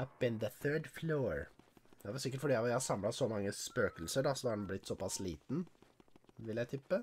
Up in the third floor. Det var sikkert fordi jeg har samla så mange spøkelser, da, så da har den blitt såpass liten. Vil jeg tippe.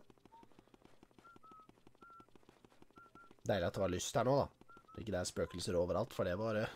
Deilig at det var lyst her nå, da. Ikke det er spøkelser overalt, for det var eh,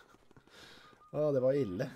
Å, det var ille.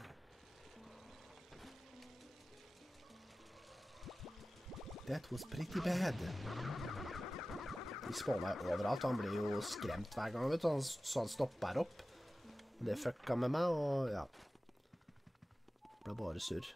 That was pretty bad. De spåna jo overalt, han blir jo skremt hver gang, vet du. Så han stopper opp. Det fucka med meg, og ja. Ble bare surr.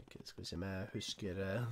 Okay, skal vi se om jeg husker eh,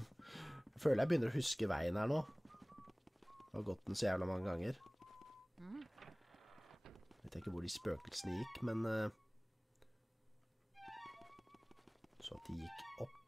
Jeg føler jeg begynner å huske veien her nå. Jeg har gått den så jævla mange ganger. Jeg Vet ikke hvor de spøkelsene gikk, men eh, Så at de gikk opp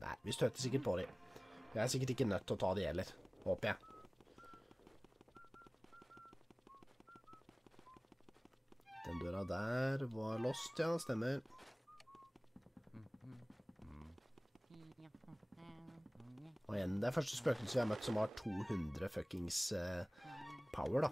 Nei, vi støter sikkert på dem. Jeg er sikkert ikke nødt til å ta de heller. Håper jeg. Den døra der var lost, ja. Stemmer. Og igjen, det er første spøkelse vi har møtt som har 200 fuckings uh, power, da.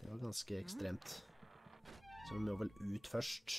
Det var ganske ekstremt. Så vi må vel ut først,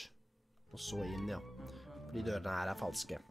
og så inn, ja. Fordi dørene her er falske.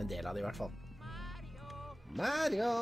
En del av dem i hvert fall. Mario!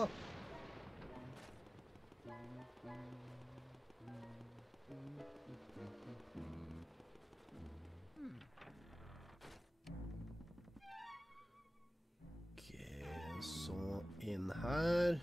Inn her.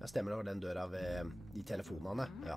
Jeg stemmer over den døra ved de telefonene. Ja.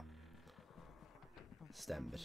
Stemmer.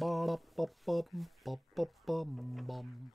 Ba-da-ba-bam-ba-ba-bam-bam.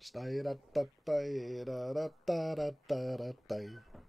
Stei-da-da-dei-da-da-da-da-da-dei. Ja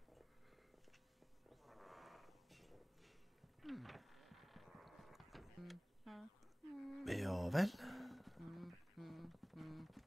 vel.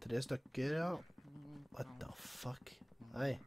Tre stykker, ja. What the fuck? Nei.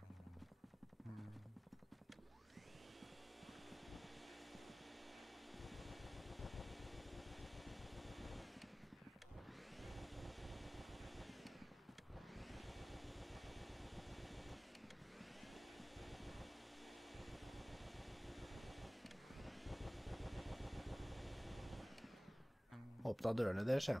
Åpna dørene deres, jeg.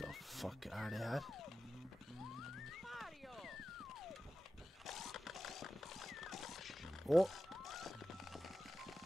The fuck er det her? Å!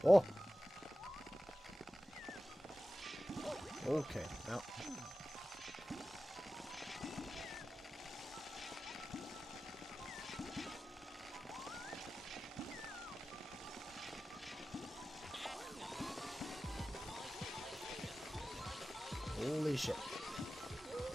Å! OK. Ja. Holy shit.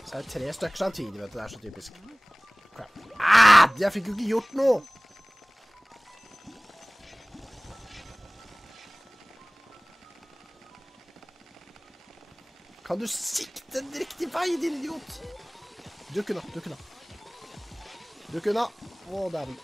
Så er det tre stykker samtidig, vet du. Det er så typisk. Crap. Ah! Jeg fikk jo ikke gjort noe! Kan du sikte den riktig vei, din idiot? Dukk unna, dukk unna. Dukk unna. Å, dæven.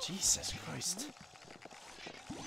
Jesus Christ.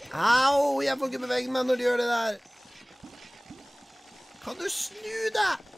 Au! Jeg får ikke bevege meg når du gjør det der. Kan du snu deg?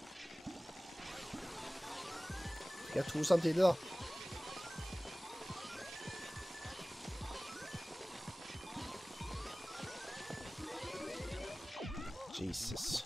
Jeg jeg to samtidig, da? Jesus.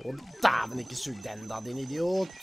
Å, dæven, ikke sug den da, din idiot.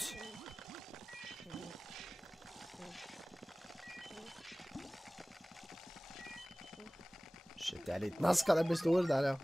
Shit, jeg er liten, Da skal jeg bli stor? Der, ja.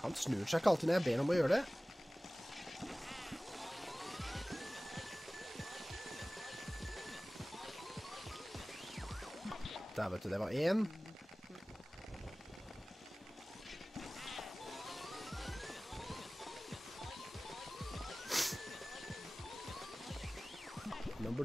Han snur seg ikke alltid når jeg ber om å gjøre det. Der, vet du. Det var én.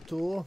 to.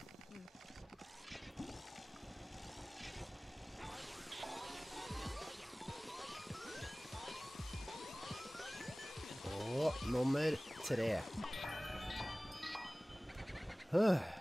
Og nummer tre. Høh.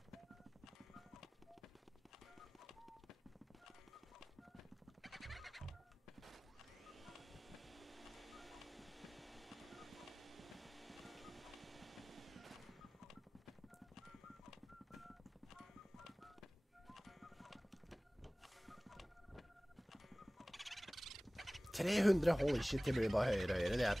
300 holy shit, de blir bare høyere og høyere, de her.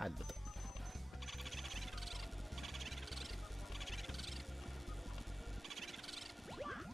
Helvete.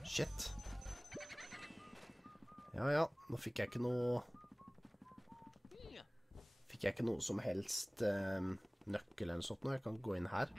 Shit. Ja, ja. Nå fikk jeg ikke noe... Fikk jeg ikke noe som helst ehm, nøkkel eller noe sånt nå. Jeg kan gå inn her.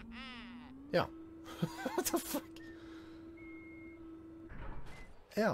Ja. What the fuck? Ja. Ja.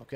Ok.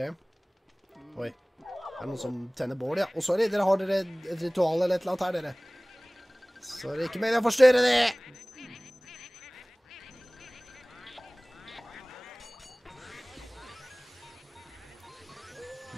Oi. Det Er noen som tenner bål, ja? Å, sorry, dere har dere et ritual eller et eller annet her, dere. Sorry, ikke mer jeg forstyrrer det!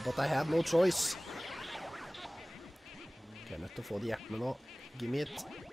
But I have no choice. Ok, jeg er nødt til å få de hjertene nå. Gimme it.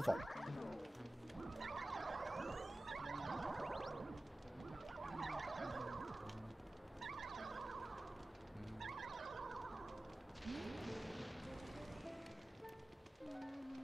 Faen.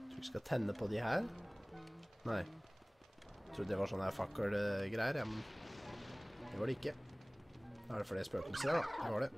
Tror vi skal tenne på de her. Nei. Jeg trodde det var sånne fakkelgreier, ja, men det var det ikke. Da er det flere spøkelser her, da. Det var det.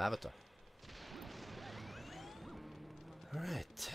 Der, vet du. Alright.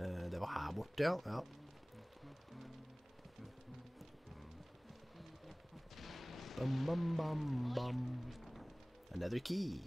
Eh, det var her borte, ja. ja. Bam, bam, bam, bam. Another key.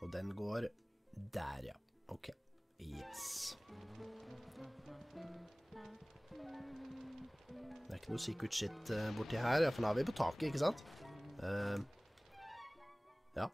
Og den går der, ja. Ok. Ikke noe secret shit eh, borti her, for nå er vi på taket, ikke sant? Uh, ja.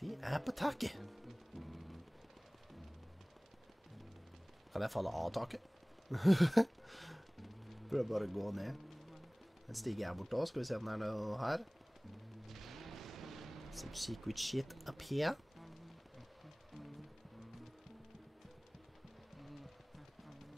Vi er på taket. Kan jeg falle av taket? Prøv bare å gå ned. En stige er borte også. Skal vi se om det er noe her. Some secret shit up here.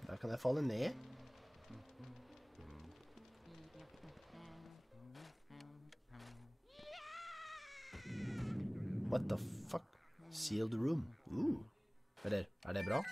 Der kan jeg falle ned. What the fuck? Sealed room. Ooh. Eller, er det bra?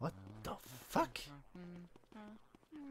What the fuck?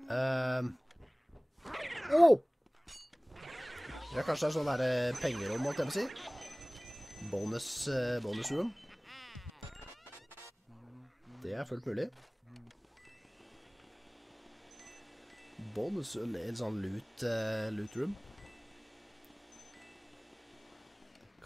Um. Oh! Ja, kanskje det er sånn der eh, pengerom, måtte jeg på si. Bonus, uh, bonus room. Det er fullt mulig. Bonus, en sånn loot, eh, loot room.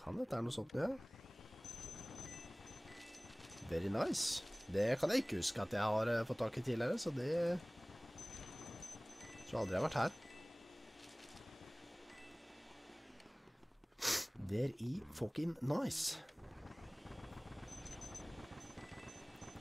Kan dette er noe sånt, ja? Very nice. Det kan jeg ikke huske at jeg har eh, fått tak i tidligere, så det... Tror aldri jeg har vært her. Very fucking nice.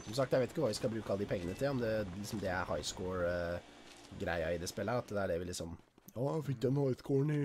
Som sagt, jeg vet ikke hva vi skal bruke alle de pengene til, om det, liksom, det er high score-greia i det spillet, at det er det vi liksom... Ja, jeg fikk den high scoren i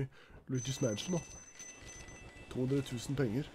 Luigi's Mansion da. 200 000 penger.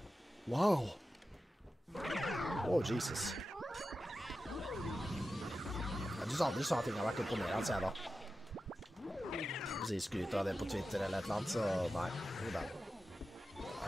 Wow! Oh, Jesus. Jeg syns aldri sånne ting har vært imponerende, jeg, da. Hvis jeg skryter av det på Twitter eller et eller annet, så nei.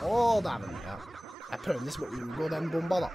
Jo, dæven. Å. Ja. Jeg prøver liksom å unngå den bomba, da.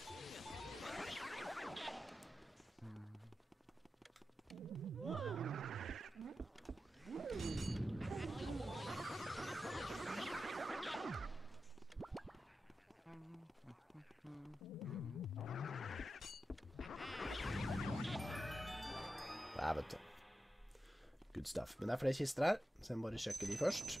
Er flere kister her, så jeg må bare sjekke de først.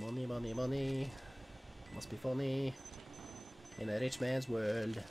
Money, money, money. Must be funny. In a rich man's world.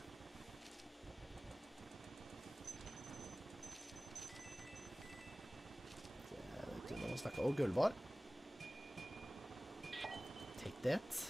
Nå snakker Å, gullvar. Take that.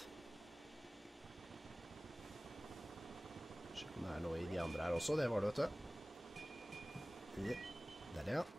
Sjekk om det er noe i de andre her også. Det var det, vet du. Der, ja.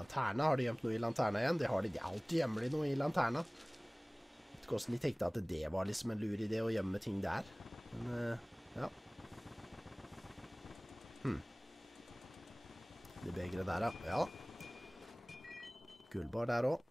Lanterna, har de gjemt noe i lanterna igjen? Det har de. De alltid gjemmer de noe i lanterna. Vet ikke hvordan de tenkte at det var liksom en lur idé å gjemme ting der. Men, eh, ja. Hm. Det begeret der, ja. Ja. Gullbar der også.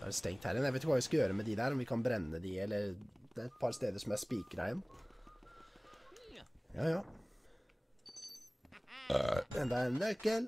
Det er stengt her igjen. Jeg vet ikke hva vi skal gjøre med de der, om vi kan brenne de, eller det er et par steder som er spikra igjen. Ja, ja. Enda en nøkkel.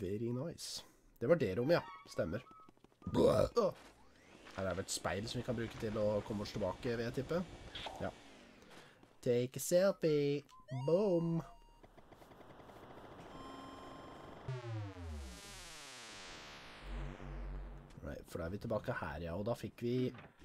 Very nice. Det var det rommet, ja. Stemmer. Her er vel et speil som vi kan bruke til å komme oss tilbake, vil jeg tippe. Ja. Take a selfie. Boom. Right, for da er vi tilbake her, ja. Og da fikk vi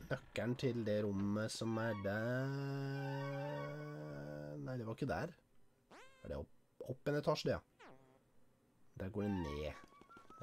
nøkkelen til det rommet som er der Nei, det var ikke der. Er det opp, opp en etasje, det, ja? Der går det ned.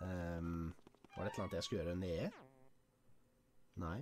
Um, var det et eller annet jeg skulle gjøre nede? Nei.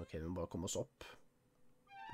Ok, vi må bare komme oss opp.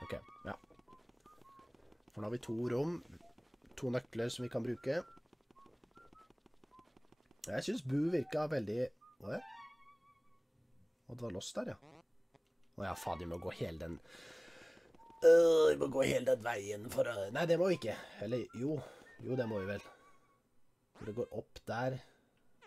Ok, ja. For nå har vi to rom. To nøkler som vi kan bruke. Jeg synes Bu virka veldig Hva er det? Og det var lost der, ja. Å ja, faen, vi må gå hele den Øh, Vi må gå hele den veien for å Nei, det må vi ikke. Eller jo. Jo, det må vi vel. For det går opp der.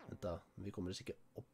Vent, da. Vi kommer oss ikke opp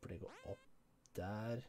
For det går opp der.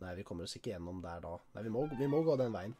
Nei, vi kommer oss ikke gjennom der da. Nei, vi må, vi må gå den veien.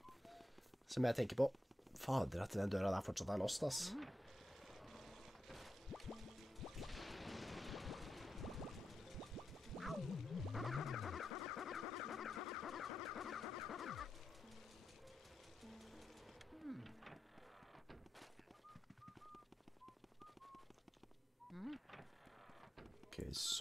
Som jeg tenker på. Fader, at den døra der fortsatt er lost, ass.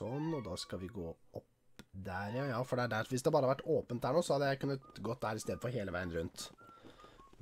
Sånn, og da skal vi gå opp der, ja. Ja, for det er der. Hvis det bare hadde vært åpent der nå, så hadde jeg kunnet gått der i stedet for hele veien rundt.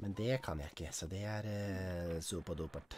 Men det kan jeg ikke, så det er eh, superdupert.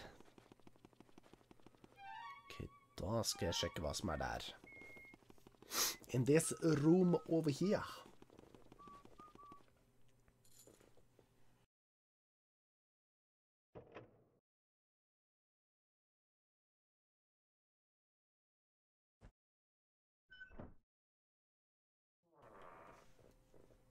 Ok, da skal jeg sjekke hva som er der. In this room over here.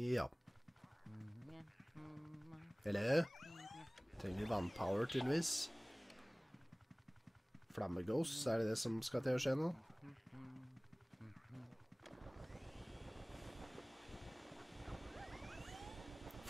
Ja. Eller Trenger vannpower, tydeligvis. Flammeghost, er det det som skal til å skje nå?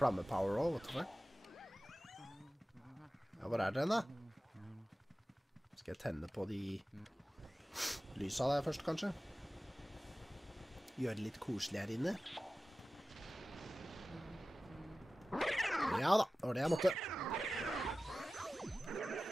Flammepower òg, what the fuck? Ja, hvor er den, da? Skal jeg tenne på de lysa der først, kanskje? Gjøre det litt koselig her inne? Ja da, det var det jeg måtte.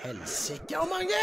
Helsike, hvor mange!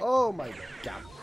Oh my god.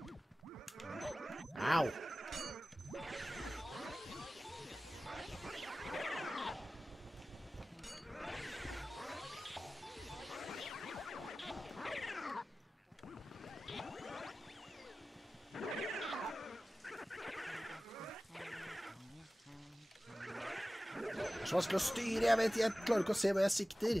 Er så vanskelig å styre. Jeg vet, jeg klarer ikke å se hvor jeg sikter.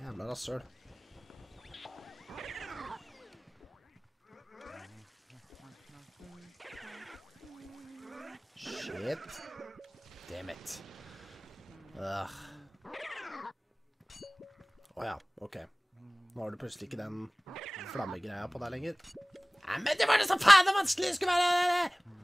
Jævla rasshøl. Shit. Damn it. Ja, OK. Nå har du plutselig ikke den flammegreia på deg lenger. Nei, men det var det så faen vanskelig det skulle være!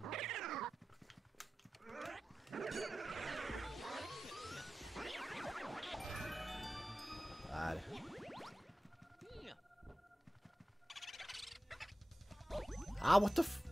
Der. Ah, what the f...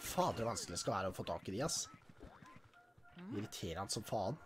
Fader, så vanskelig det skal være å få tak i de, ass. Irriterende som faen.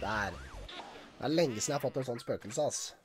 Der. Det er lenge siden jeg har fått en sånn spøkelse, ass.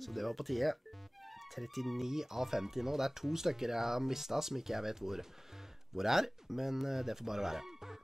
Så det var på tide. 39 av 50 nå. Det er to stykker jeg har mista som ikke jeg vet hvor, hvor er. Men eh, det får bare være.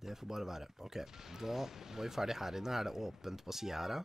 Det får bare være. OK. Da var vi ferdig her inne. Er det åpent på sida her, ja?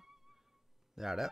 Det er det.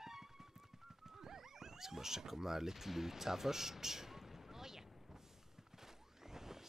Jeg skal bare sjekke om det er litt lut her først.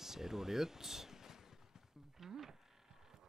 Ser rolig ut.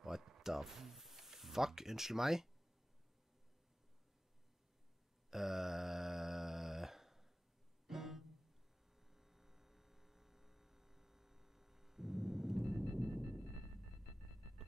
What the fuck? Unnskyld meg. Eh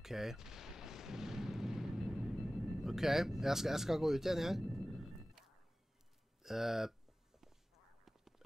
OK. OK, jeg skal, jeg skal gå ut igjen, jeg. Uh,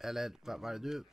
eller hva, hva er det du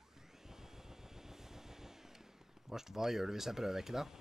hva, hva gjør du hvis jeg prøver å vekke deg?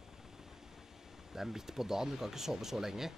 Det er midt på dagen, du kan ikke sove så lenge.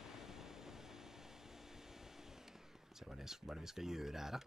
Se hva er det, vi skal gjøre her, da?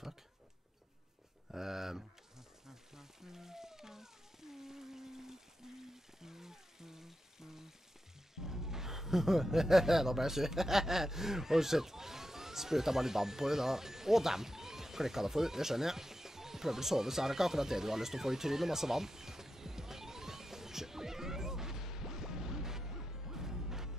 Fuck? Um. da ble jeg sur. oh shit. Spruta bare litt vann på henne da. Å, damn! Klikka det for det skjønner jeg. Prøver å sove, så er det ikke akkurat det du har lyst til å få i trynet. Masse vann.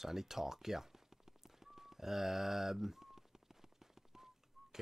Så er den i taket, ja. Um, OK.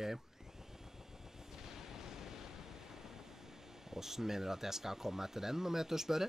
Åssen mener du at jeg skal komme meg til den, om jeg tør spørre?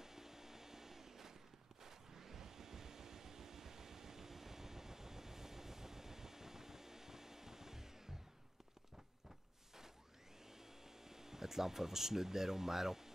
Et eller annet for å få snudd det rommet her opp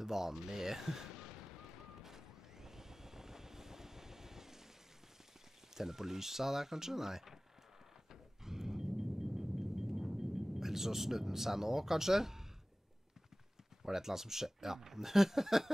det vanlige Tenne på lysa der, kanskje? Nei. Eller så snudde den seg nå, kanskje? Var det et eller annet som skjedde? Ja.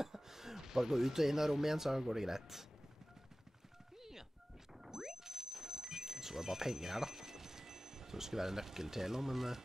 Bare gå ut og inn av rommet igjen, så går det greit. Så var det bare penger her, da. Jeg tror det skulle være en nøkkel til noe, men... eh,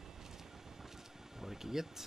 Det var ikke, gitt.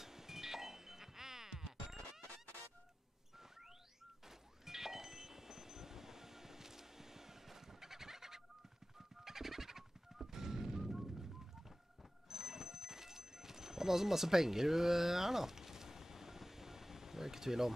Har så masse penger du eh, er, da. Det er ikke tvil om.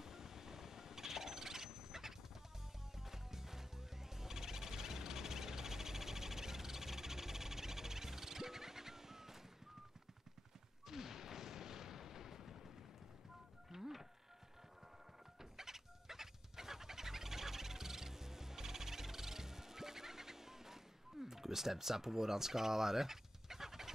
Bestemt seg på hvor han skal være.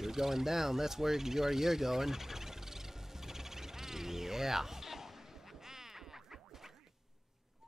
You're going down. That's where you're you're going. Yeah.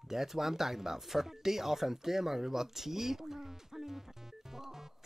That's what I'm talking about. 40 av 50. Mangler bare 10.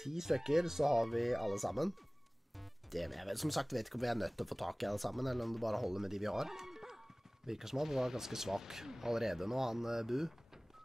10 stykker, så har vi alle sammen. Det, jeg vet, som sagt vet ikke om vi er nødt til å få tak i alle sammen, eller om det bare holder med de vi har. Virker som han var ganske svak allerede nå, han eh, Bu.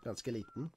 Ganske liten.